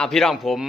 เอาพี่น้องผม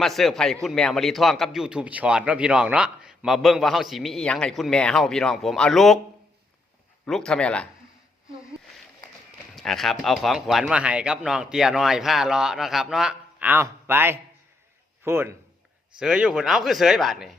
มาเสิร์ฟให้คุณแม่มารีทองกับ YouTube ช็อตเนาะพี่น้องเนาะมาเบิ่งว่าเฮาสิมีอีหยังให้คุณแม่เฮาพี่น้องผมเอาลูกลูกทำไมล่ะอะครับ เอาของขวัญมาให้กับน้องเตียน้อยผ้าเลาะนะครับ เนาะเอาไปพูนเสืออยู่พุ่นเอาคือเสือบาทนี่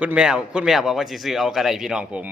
คุณแม่คุณแม่บอกว่าสิซื้อเอากระไดพี่น้องผม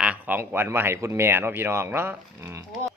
อะของขวัญมาให้คุณแม่เนาะพี่น้องเนาะอืมอืม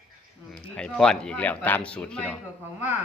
ให้พรอีกแล้วตามสูตรพี่น้องเขามา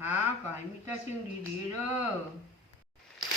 หาก็ให้มีแต่สิ่งดีๆเด้อ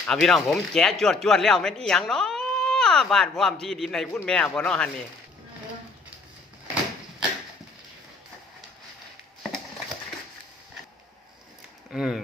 เอาพี่น้องผมแกะจวดจวดๆแล้วแม่นอีหยังเนาะบ้านพร้อมที่ดินให้คุณแม่บ่เนาะหั่นนี่อืม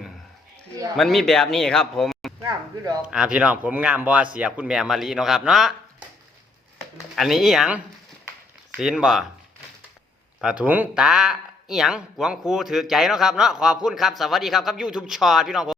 มันมีแบบนี้ครับ ผมงามคือดอกอ่าพี่น้องผมงามบ่เสียคุณแม่มาลีเนาะครับ เนาะอันนี้อีหยังศีลบ่ผ้าถุงตา อีหยังกวงคูถือใจเนาะครับเนาะขอบคุณครับ สวัสดีครับครับยูทูบชอตพี่น้องผม